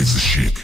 Razor shake.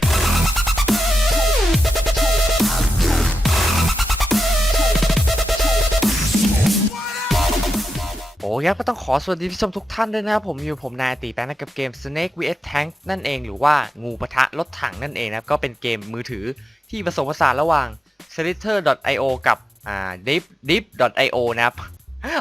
โอ้ยครับก็ต้องขอสวัสดีผู้ชมทุกท่านด้วยนะครับผมอยู่ผมนายตีแป้นกับเกม Snake vs Tank นั่นเองหรือว่างูปะทะรถถังนั่นเองนะครับก็เป็นเกมมือถือที่ผสมผสานระหว่าง s l i t t e r io กับอ่า deep deep io นะครับ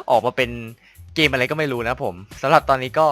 ออกมาเป็นเกมอะไรก็ไม่รู้นะครับผมสำหรับตอนนี้ก็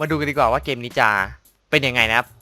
มาดูกันดีกว่าว่าเกมนี้จะเป็นยังไงนะครับ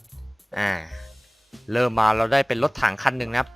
อ่าเริ่มมาเราได้เป็นรถถังคันหนึ่งนะครับ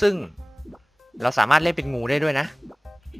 ซึ่งเราสามารถเล่นเป็นงูได้ด้วยนะ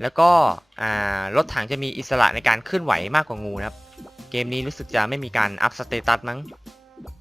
แล้วก็อ่ารถถังจะมีอิสระในการเคลื่อนไหวมากกว่างูนะครับ เกมนี้รู้สึกจะไม่มีการอัพสเตตัสมั้ง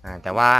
อ่าแต่ว่า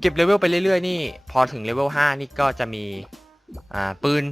เก็บเลเวลไปเรื่อยๆนี่ พอถึงเลเวล5นี่ก็จะมีอ่าปืน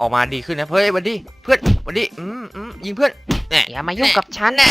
ออกมาดีขึ้นนะเฮ้ยหวันดีเพื่อนหวันดีอืมอืมยิงเพื่อนเนี่ยอย่ามายุ่งกับฉันนะ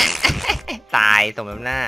ตายสมน้ำหน้า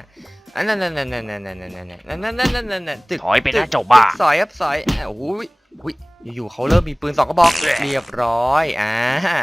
อันนั่นนั่นนั่นนั่นนั่นนั่นนั่นนั่นนั่นนั่นนั่นนั่นนั่นตึกถอยไปนะเจ้าบ้า ตึกสอยครับสอยอะโอ้ยอุ้ยอยู่ๆเขาเริ่มมีปืนสองกระบอกเรียบร้อยอ่า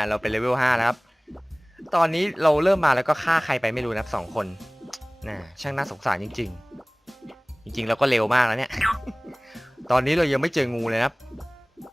เราเป็นเลเวล5แล้วครับ ตอนนี้เราเริ่มมาแล้วก็ฆ่าใครไปไม่รู้นะครับสองคนน่าช่างน่าสงสารจริง ๆ จริง ๆ เราก็เร็วมากแล้วเนี่ย ตอนนี้เรายังไม่เจองูเลยนะครับ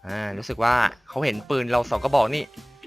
อ่ารู้สึกว่าเขาเห็นปืนเราสองกระบอกนี่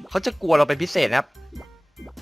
เขาจะกลัวเราเป็นพิเศษนะครับ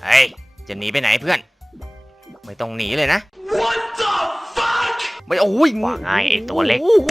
เฮ้ยจะหนีไปไหนเพื่อน ไม่ต้องหนีเลยนะ What the fuck ไม่โอ้ยงูว่าไงไอ้ตัวเล็กโอ้โห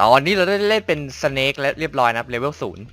ตอนนี้เราได้เล่นเป็นสเนกและเรียบร้อยนะครับเลเวลศูนย์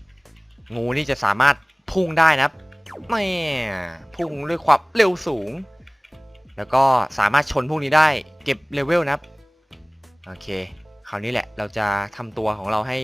งูนี่จะสามารถพุ่งได้นะครับแม่พุ่งด้วยความเร็วสูง แล้วก็สามารถชนพวกนี้ได้เก็บเลเวลนะครับโอเค คราวนี้แหละเราจะทำตัวของเราให้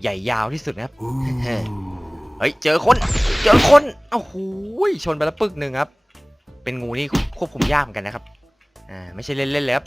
ใหญ่ยาวที่สุดนะครับเฮ้ยเจอคน เจอคนโอ้โหยชนไปแล้วปึกหนึ่งครับ เป็นงูนี่ควบคุมยากเหมือนกันนะครับ อ่าไม่ใช่เล่นๆเลยครับ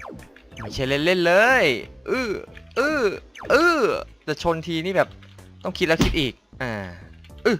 ไม่ใช่เล่นๆเลยเออเออเออแต่ชนทีนี่แบบต้องคิดแล้วคิดอีก อ่าเออ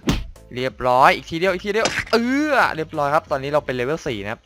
เรียบร้อยอีกทีเดียวอีกทีเดียวเออเรียบร้อยครับ ตอนนี้เราเป็นเลเวล4นะครับ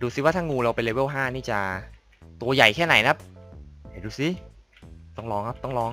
ดูซิว่าถ้างูเราเป็นเลเวล5นี่จะตัวใหญ่แค่ไหนนะครับเดี๋ยวดูซิต้องลองครับต้องลอง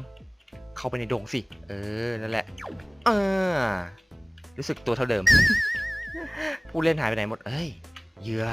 เข้าไปในดงสิ เออนั่นแหละเออรู้สึกตัวเท่าเดิม ผู้เล่นหายไปไหนหมดเอ้ย เหยื่อ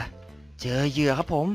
เจอเหยื่อครับผม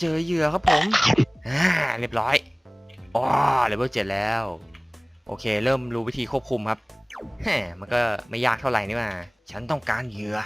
เจอเหยื่อครับผม อ่า เรียบร้อยอ๋อเลเวลเจ็ดแล้ว โอเค เริ่มรู้วิธีควบคุมครับแหมมันก็ไม่ยากเท่าไหร่นี่มาฉันต้องการเหยื่อ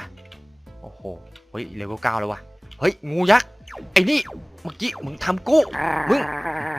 โอ้โห เฮ้ย เลเวลเก้าแล้ววะเฮ้ย งูยักษ์ ไอ้นี่ เมื่อกี้มึงทำกูมึง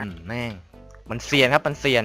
อืมแม่ง มันเซียนครับ มันเซียน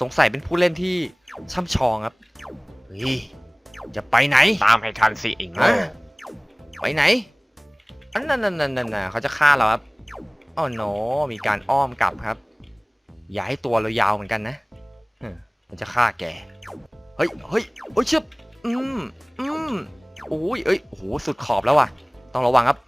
สงสัยเป็นผู้เล่นที่ช่ำชองครับ เฮ้ย จะไปไหน ตามให้ทันสิไอ้โง่ฮะไปไหน อันนั้นนั่นนั่นนั่นเขาจะฆ่าเราครับอ๋อโนมีการอ้อมกลับครับ อย่าให้ตัวเรายาวเหมือนกันนะเออมันจะฆ่าแก เฮ้ยเฮ้ยเฮ้ยเชิบอืมอืมโอ้ยเอ้ยโอ้โหสุดขอบแล้วว่ะ ต้องระวังครับ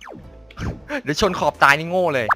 เดี๋ยวชนขอบตายนี่โง่เลย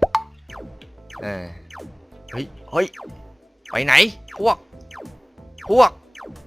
เออเฮ้ยเฮ้ยไปไหน พวก พวก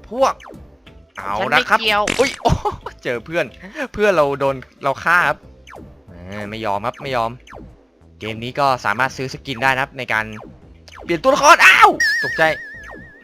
พวก เอาฉันนะไม่ครับเกี่ยวอุ้ยโอ้เจอเพื่อน เพื่อนเราโดนเราฆ่าครับอ่า ไม่ยอมครับไม่ยอม เกมนี้ก็สามารถซื้อสกินได้นะครับ ในการเปลี่ยนตัวละครอ้าวตกใจ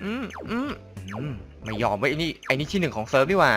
อืมอืมอืมไม่ยอมไว้ยไอ้นี่ไอ้นี่ที่หนึ่งของเซิร์ฟนี่หว่า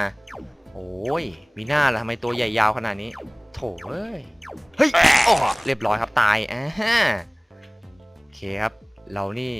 โอ้ยมีหน้าละทำไมตัวใหญ่ยาวขนาดนี้ โถเอ้ยเฮ้ยอ๋อเรียบร้อยครับตายอ่าฮะโอเคครับ เรานี่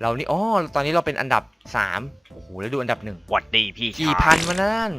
เรานี่อ๋อตอนนี้เราเป็นอันดับสามโอ้โหแล้วดูอันดับหนึ่งหวัดดีพี่กี่ชายพันวะนั่น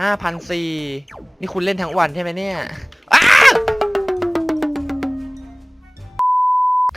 ห้าพันสี่นี่คุณเล่นทั้งวันใช่ไหมเนี่ย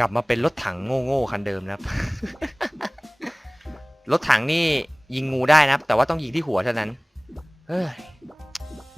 กลับมาเป็นรถถังโง่ๆคันเดิมนะครับ รถถังนี่ยิงงูได้นะครับ แต่ว่าต้องยิงที่หัวเท่านั้น เฮ้ย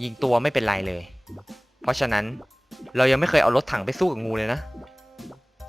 ยิงตัวไม่เป็นไรเลย เพราะฉะนั้นเรายังไม่เคยเอารถถังไปสู้กับงูเลยนะ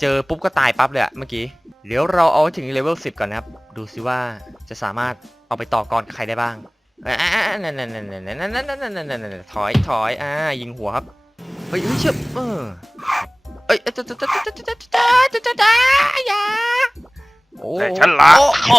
เจอปุ๊บก็ตายปั๊บเลยอะเมื่อกี้ เดี๋ยวเราเอาถึงเลเวล10ก่อนนะครับ ดูซิว่าจะสามารถเอาไปต่อกรกับใครได้บ้างนั่นนั่นนั่นนั่นนั่นนั่นนั่นนั่นนั่นถอยถอยอ่ายิงหัวครับ เฮ้ยเชื่อเออ อ้ยจ้าจ้าจ้าจ้าจ้าจ้าจ้าจ้าจ้าจ้าอย่าโอ้แต่ฉันละ โอ้โอ้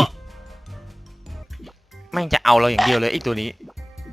แม่งจะเอาเราอย่างเดียวเลยไอ้ตัวนี้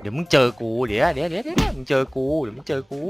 เดี๋ยวมึงเจอกูเดี๋ยวเดี๋ยวเดี๋ยวเดี๋ยวมึงเจอกูเดี๋ยวมึงเจอกู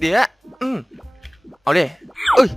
เดี๋ยวอืมเอาดิเอ้ย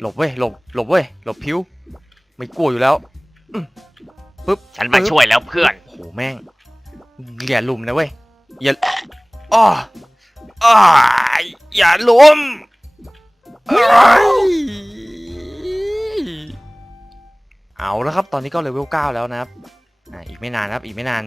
หลบเว้ยหลบหลบเว้ยหลบพิว ไม่กลัวอยู่แล้วอืมปึ๊บ ฉันมาช่วยแล้วเพื่อนโอ้โหแม่งอย่าลุมนะเว้ยอย่าอ้ออ้าอย่าลุม เอาแล้วครับ ตอนนี้ก็เลเวล9แล้วนะครับอ่าอีกไม่นานครับ อีกไม่นาน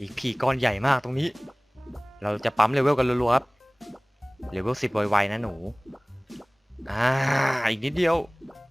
อีกพีก้อนใหญ่มากตรงนี้ เราจะปั๊มเลเวลกันรัวๆครับ เลเวล10ไวๆนะหนู อ่า อีกนิดเดียว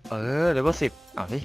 เออ เลเวล10เอาเฮ้ย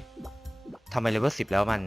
ทำไมเลเวล10แล้วมัน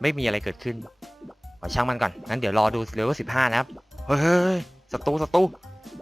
ไม่มีอะไรเกิดขึ้นขอช่างมันก่อน งั้นเดี๋ยวรอดูเลเวล15นะครับ เฮ้ยศัตรูศัตรู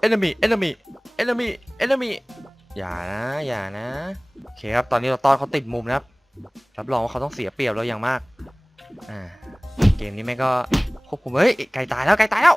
enemy enemy enemy enemy อ เอลมีเอลมีอย่านะ อย่านะโอเคครับ ตอนนี้เราต้อนเขาติดมุมนะครับรับรองว่าเขาต้องเสียเปรียบเราอย่างมาก อ่า เกมนี้แม่ก็ควบคุมเฮ้ยไก่ตายแล้วไก่ตายแล้ว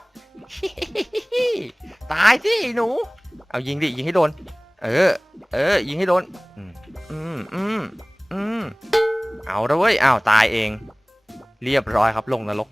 ตายสิหนู เอายิงดิยิงให้โดน เออ เออ ยิงให้โดน อืมอืมอืมเอาละเว้ยอ้าวตายเอง เรียบร้อยครับลงนรก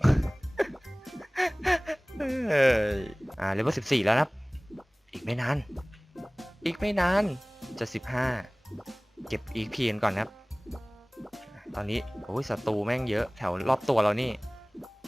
เอ้ยอ่าเลเวลสิบสี่แล้วนะครับ ไม่นาน อีกไม่นานจะสิบห้าเก็บอีกพีนก่อนนะครับ ตอนนี้โอ้ยศัตรูแม่งเยอะแถวรอบตัวเรานี่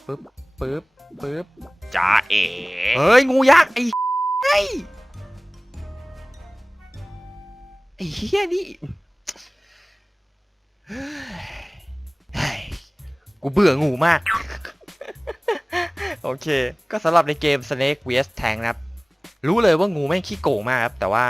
ปึ๊บปึ๊บปึ๊บจ้าเอ๋เฮ้ย งูยักษ์ไอ้ไอ้ไอ้เฮียนี่เฮ้ยกูเบื่องูมาก โอเค ก็สำหรับในเกม Snake vs Tank นะครับ รู้เลยว่างูแม่งขี้โกงมากครับ แต่ว่า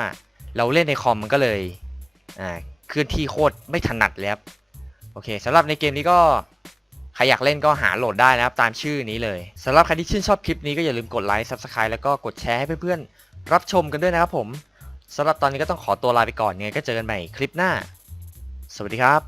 เราเล่นในคอมมันก็เลยอ่าเคลื่อนที่โคตรไม่ถนัดเลยครับโอเคสำหรับในเกมนี้ก็ใครอยากเล่นก็หาโหลดได้นะครับตามชื่อนี้เลยสำหรับใครที่ชื่นชอบคลิปนี้ก็อย่าลืมกดไลค์ Subscribe แล้วก็กดแชร์ให้เพื่อนๆรับชมกันด้วยนะครับผมสำหรับตอนนี้ก็ต้องขอตัวลาไปก่อนไงก็เจอกันใหม่คลิปหน้า สวัสดีครับ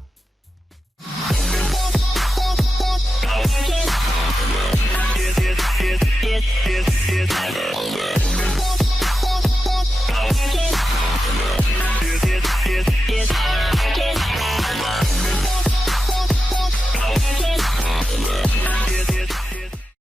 Yes, yes, yes, yes.